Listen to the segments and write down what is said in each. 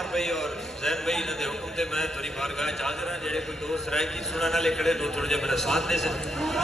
यार भाई और जैन ભાઈ ઓર ઝૈનભાઈ ને હુકમ તે મેં થોરી બારગાહ ચાજરા जो कोई दोस्त रह की सुनने वाले खड़े दो थोड़े जो मेरे साथ में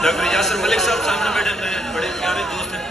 डॉक्टर यासर मलिक साहब सामने बैठे मेरे बड़े प्यारे दोस्त हैं।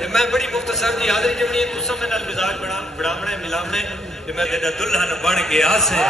तो मैं बड़ी मुख्तसर जी हाजिरी जमनी है तू समय मिजाज बड़ा बढ़ावने मिलावने तो मैं तेरा दुल्हन बन गया से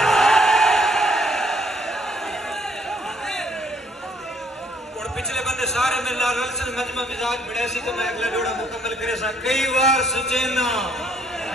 मजमा मिजाज बढ़िया तो मैं अगला जोड़ा मुकम्मल करे सा। कई बार सुचेना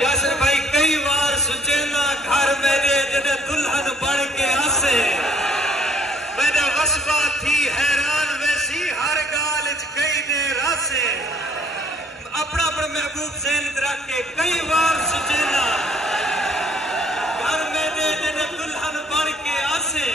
यासर मेरे जने दुल्हन बन के आसे मैंने वसबा थी हैरान, वैसी हर गाल कई दे रासे। अपना अपना महबूब जैन रख के कई बार सुचेना घर मेरे जने दुल्हन बन के आसे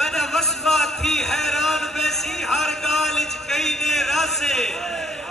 मैंने वसबा थी हैरान, वैसी हर गाल कई दे रासे।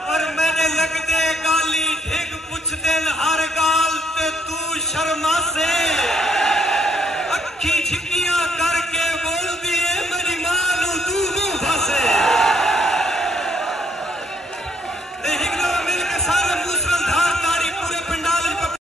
पर मैंने लगदे गाली, ढिग पुछ दिन हर गाल ते तू शर्मा से 激情